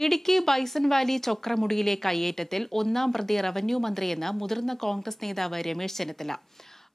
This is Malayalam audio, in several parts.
ഇടുക്കി ബൈസൺ വാലി ചൊക്രമുടിയിലെ കയ്യേറ്റത്തിൽ ഒന്നാം പ്രതി റവന്യൂ മന്ത്രിയെന്ന് മുതിർന്ന കോൺഗ്രസ് നേതാവ് രമേശ് ചെന്നിത്തല.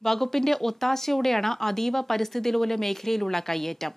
വകുപ്പിന്റെ ഒത്താശയോടെയാണ് അതീവ പരിസ്ഥിതിലോല മേഖലയിലുള്ള കയ്യേറ്റം.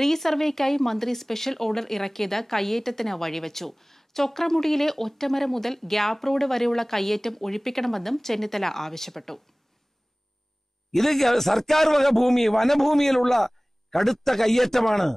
റീസർവേക്കായി മന്ത്രി സ്പെഷ്യൽ ഓർഡർ ഇറക്കിയത് കയ്യേറ്റത്തിന് വഴിവെച്ചു. ചൊക്രമുടിയിലെ ഒറ്റമര മുതൽ ഗ്യാപ് റോഡ് വരെയുള്ള കയ്യേറ്റം ഒഴിപ്പിക്കണമെന്നും ചെന്നിത്തല ആവശ്യപ്പെട്ടു. ഇത് സർക്കാർ വക ഭൂമി വനഭൂമിയിലുള്ള കടുത്ത കയ്യേറ്റമാണ്.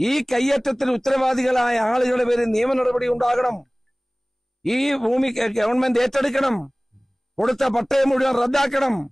ഈ കയ്യേറ്റത്തിന് ഉത്തരവാദികളായ ആളുകളുടെ പേരിൽ നിയമ നടപടി ഉണ്ടാകണം. ഈ ഭൂമി ഗവൺമെന്റ് ഏറ്റെടുക്കണം. കൊടുത്ത പട്ടയം മുഴുവൻ റദ്ദാക്കണം.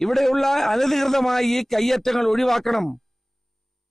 ഇവിടെയുള്ള അനധികൃതമായി ഈ കയ്യേറ്റങ്ങൾ ഒഴിവാക്കണം.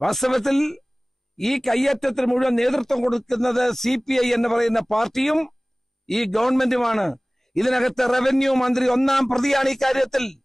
വാസ്തവത്തിൽ ഈ കയ്യേറ്റത്തിന് മുഴുവൻ നേതൃത്വം കൊടുക്കുന്നത് സി പി ഐ എന്ന് പറയുന്ന പാർട്ടിയും ഈ ഗവൺമെന്റുമാണ്. ഇതിനകത്ത് റവന്യൂ മന്ത്രി ഒന്നാം പ്രതിയാണ് ഈ കാര്യത്തിൽ.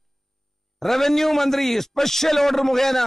റവന്യൂ മന്ത്രി സ്പെഷ്യൽ ഓർഡർ മുഖേന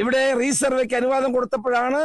ഇവിടെ റീസർവേക്ക് അനുവാദം കൊടുത്തപ്പോഴാണ്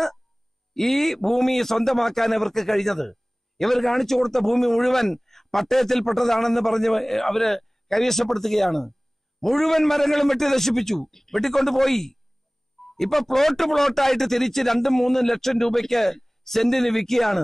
ഈ ഭൂമി സ്വന്തമാക്കാൻ ഇവർക്ക് കഴിഞ്ഞത്. ഇവർ കാണിച്ചു കൊടുത്ത ഭൂമി മുഴുവൻ പട്ടയത്തിൽപ്പെട്ടതാണെന്ന് പറഞ്ഞ് അവർ കൈവശപ്പെടുത്തുകയാണ്. മുഴുവൻ മരങ്ങളും വെട്ടി നശിപ്പിച്ചു വെട്ടിക്കൊണ്ടുപോയി ഇപ്പൊ പ്ലോട്ട് പ്ലോട്ടായിട്ട് തിരിച്ച് രണ്ടും മൂന്നും ലക്ഷം രൂപയ്ക്ക് സെന്റിന് വിൽക്കുകയാണ്.